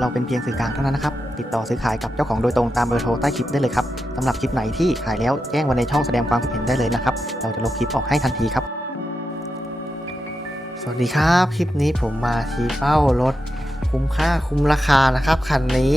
เราเป็นเพียงสื่อกลางเท่านั้นนะครับ ติดต่อซื้อขายกับเจ้าของโดยตรงตามเบอร์โทรใต้คลิปได้เลยครับสำหรับคลิปไหนที่ขายแล้วแจ้งไว้ในช่องแสดงความคิดเห็นได้เลยนะครับ เราจะลบคลิปออกให้ทันทีครับ สวัสดีครับ คลิปนี้ผมมาชี้เป้ารถคุ้มค่าคุ้มราคานะครับคันนี้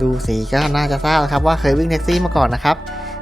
ดูสีก็น่าจะทราบครับว่าเคยวิ่งแท็กซี่มาก่อนนะครับ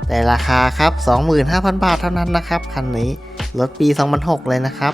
แต่ราคาครับ 25,000 บาทเท่านั้นนะครับคันนี้รถปี 2006 เลยนะครับ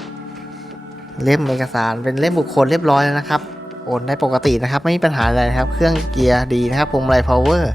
เล่มเอกสารเป็นเล่มบุคคลเรียบร้อยแล้วนะครับ โอนได้ปกตินะครับ ไม่มีปัญหาอะไรนะครับ เครื่องเกียร์ดีนะครับพวงมาลัยพาวเวอร์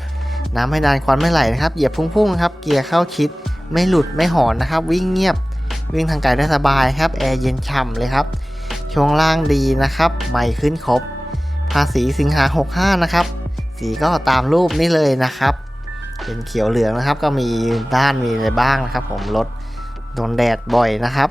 น้ำไม่ดานควันไม่ไหลนะครับ เหยียบพุ่งๆครับ เกียร์เข้าชิด ไม่หลุดไม่หอนนะครับ วิ่งเงียบ วิ่งทางไกลได้สบายครับ แอร์เย็นฉ่ำเลยครับ ช่วงล่างดีนะครับใหม่ขึ้นครบ ภาษีสิงหา 65 นะครับ สีก็ตามรูปนี่เลยนะครับ เป็นเขียวเหลืองนะครับ ก็มีด้านมีอะไรบ้างนะครับ ผมรถโดนแดดบ่อยนะครับ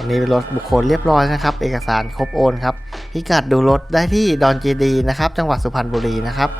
อนนี้เป็นรถบุคคลเรียบร้อยนะครับ เอกสารครบโอนครับ พิกัดดูรถได้ที่ดอนเจดีนะครับ จังหวัดสุพรรณบุรีนะครับ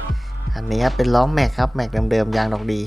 อันนี้เป็นล้อแม็กครับ แม็กเดิมๆยางดอกดี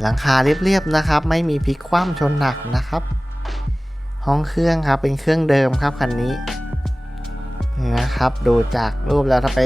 หลังคาเรียบๆนะครับ ไม่มีพลิกคว่ำชนหนักนะครับ ห้องเครื่องครับ เป็นเครื่องเดิมครับคันนี้นะครับ ดูจากรูปแล้วถ้าไป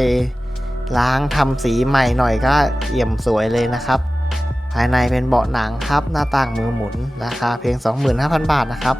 ล้างทำสีใหม่หน่อยก็เอี่ยมสวยเลยนะครับ ภายในเป็นเบาะหนังครับ หน้าต่างมือหมุน ราคาเพียง 25,000 บาทนะครับ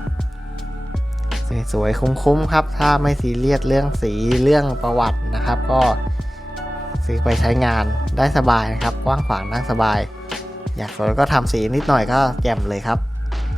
สวยๆคุ้มๆครับ ถ้าไม่ซีเรียสเรื่องสีเรื่องประวัตินะครับ ก็ซื้อไปใช้งานได้สบายนะครับ กว้างขวางนั่งสบาย อยากสวยก็ทำสีนิดหน่อยก็แจ่มเลยครับ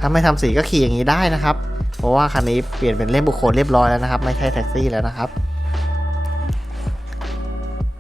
ถ้าไม่ทำสีก็ขี่อย่างนี้ได้นะครับ เพราะว่าคันนี้เปลี่ยนเป็นเล่มบุคคลเรียบร้อยแล้วนะครับ ไม่ใช่แท็กซี่แล้วนะครับ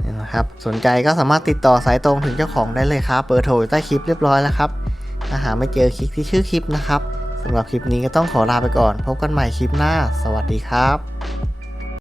นี่นะครับ สนใจก็สามารถติดต่อสายตรงถึงเจ้าของได้เลยครับเบอร์โทรอยู่ใต้คลิปเรียบร้อยแล้วครับถ้าหาไม่เจอคลิกที่ชื่อคลิปนะครับ สำหรับคลิปนี้ก็ต้องขอลาไปก่อน พบกันใหม่คลิปหน้า สวัสดีครับ